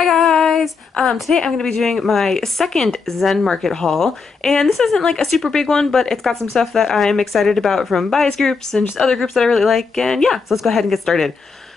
Hi guys! Um, today I'm going to be doing my second Zenmarket haul, and this isn't like a super big one, but it's got some stuff that I'm excited about from bias groups and just other groups that I really like, and yeah, so let's go ahead and get started.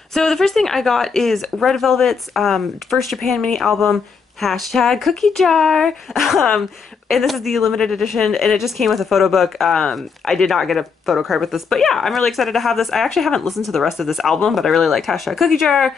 So the first thing I got is Red Velvet's um, first Japan mini album, hashtag cookie jar, um, and this is the limited edition, and it just came with a photo book. Um, I did not get a photo card with this, but yeah, I'm really excited to have this. I actually haven't listened to the rest of this album, but I really liked hashtag cookie jar.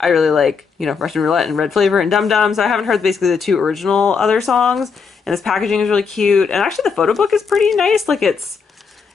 I really like, you know, Russian Roulette and Red Flavor and Dum Dum. So I haven't heard basically the two original other songs. And this packaging is really cute. And actually the photo book is pretty nice. Like it's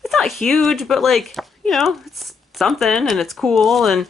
it's not huge, but like, you know, it's something and it's cool and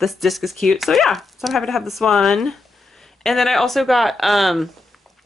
this disc is cute. So yeah, so I'm happy to have this one. And then I also got um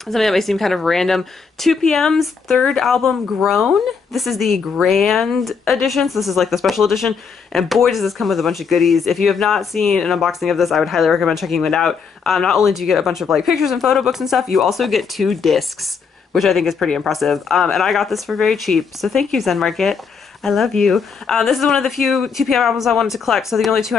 something that may seem kind of random. 2PM's third album, Grown. This is the grand edition, so this is like the special edition. And boy, does this come with a bunch of goodies. If you have not seen an unboxing of this, I would highly recommend checking it out. Um, not only do you get a bunch of like pictures and photo books and stuff, you also get two discs, which I think is pretty impressive. Um, and I got this for very cheap, so thank you, Zenmarket. I love you. Um, this is one of the few 2PM albums I wanted to collect, so the only two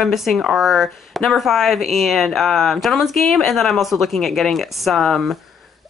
I'm missing are Number 5 and um, Gentlemen's Game, and then I'm also looking at getting some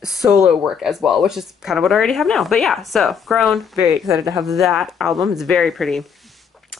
solo work as well, which is kind of what I already have now. But yeah, so Grown, very excited to have that album. It's very pretty.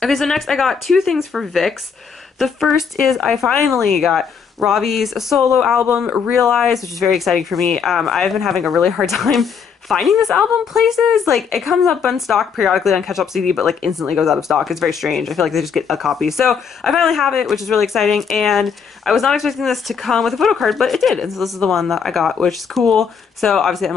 Okay, so next I got two things for VIXX. The first is I finally got Ravi's solo album, Realize, which is very exciting for me. Um, I've been having a really hard time finding this album places. Like it comes up on stock periodically on Catch Up CD, but like instantly goes out of stock. It's very strange. I feel like they just get a copy. So I finally have it, which is really exciting. And I was not expecting this to come with a photo card, but it did. And so this is the one that I got, which is cool. So obviously I'm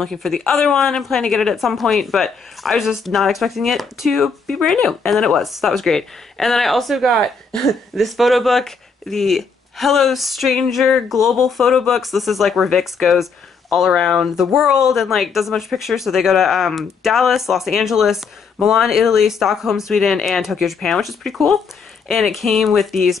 looking for the other one and plan to get it at some point, but I was just not expecting it to be brand new. And then it was. So that was great. And then I also got this photo book, the Hello Stranger Global Photo Books. This is like where VIXX goes all around the world and like does a bunch of pictures. So they go to um, Dallas, Los Angeles, Milan, Italy, Stockholm, Sweden, and Tokyo, Japan, which is pretty cool. And it came with these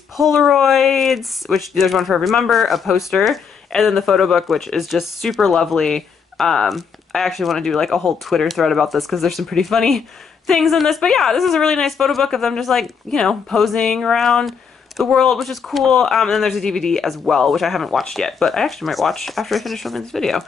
Polaroids, which there's one for every member, a poster, and then the photo book, which is just super lovely. Um, I actually want to do like a whole Twitter thread about this because there's some pretty funny things in this. But yeah, this is a really nice photo book of them just like, you know, posing around the world, which is cool. Um, and then there's a DVD as well, which I haven't watched yet, but I actually might watch after I finish filming this video.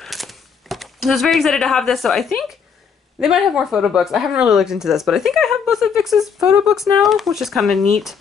So I was very excited to have this. So I think they might have more photo books. I haven't really looked into this, but I think I have both of VIXX's photo books now, which is kind of neat.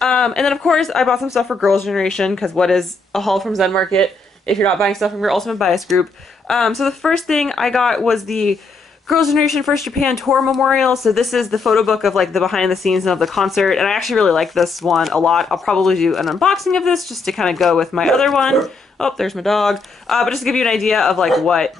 Um, and then of course I bought some stuff for Girls' Generation because what is a haul from Zenmarket if you're not buying stuff from your Ultimate Bias group? Um, so the first thing I got was the Girls' Generation First Japan Tour Memorial. So this is the photo book of like the behind the scenes of the concert, and I actually really like this one a lot. I'll probably do an unboxing of this just to kind of go with my other one. Oh, there's my dog. Uh, but just to give you an idea of like what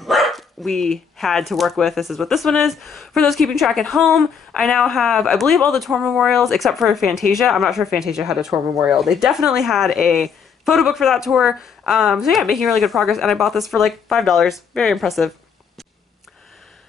we had to work with, this is what this one is. For those keeping track at home, I now have, I believe, all the tour memorials except for Fantasia. I'm not sure if Fantasia had a tour memorial. They definitely had a photo book for that tour. Um, so yeah, making really good progress, and I bought this for like $5. Very impressive.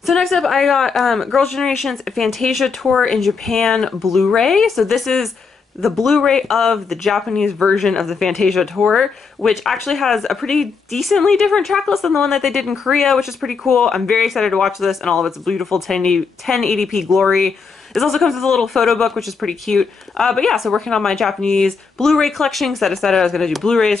So next up, I got um, Girls' Generation's Fantasia Tour in Japan Blu-ray. So this is the Blu-ray of the Japanese version of the Fantasia Tour, which actually has a pretty decently different track list than the one that they did in Korea, which is pretty cool. I'm very excited to watch this and all of its beautiful 1080p glory. This also comes with a little photo book, which is pretty cute. Uh, but yeah, so working on my Japanese Blu-ray collection because I decided I was going to do Blu-rays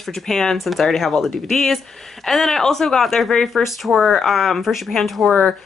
for Japan since I already have all the DVDs. And then I also got their very first tour, um, first Japan tour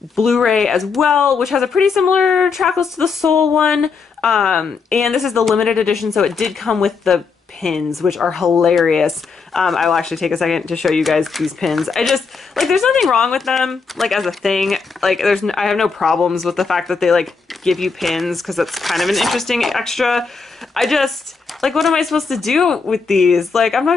Blu-ray as well, which has a pretty similar track list to the Seoul one. Um, and this is the limited edition, so it did come with the pins, which are hilarious. Um, I will actually take a second to show you guys these pins. I just, like, there's nothing wrong with them, like, as a thing. Like, there's, I have no problems with the fact that they, like, give you pins, because that's kind of an interesting extra. I just, like, what am I supposed to do with these? Like, I'm not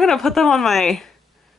gonna put them on my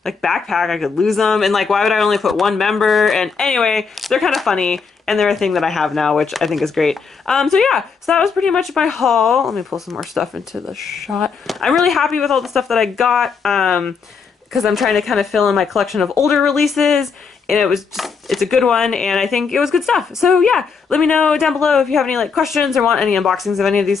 like backpack. I could lose them. And like, why would I only put one member? And anyway, they're kind of funny. And they're a thing that I have now, which I think is great. Um, so yeah, so that was pretty much my haul. Let me pull some more stuff into the shot. I'm really happy with all the stuff that I got. Um, because I'm trying to kind of fill in my collection of older releases and it was just, it's a good one and I think it was good stuff. So yeah, let me know down below if you have any like questions or want any unboxings of any of these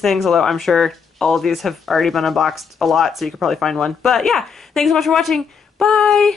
things, although I'm sure all of these have already been unboxed a lot, so you could probably find one. But yeah, thanks so much for watching. Bye!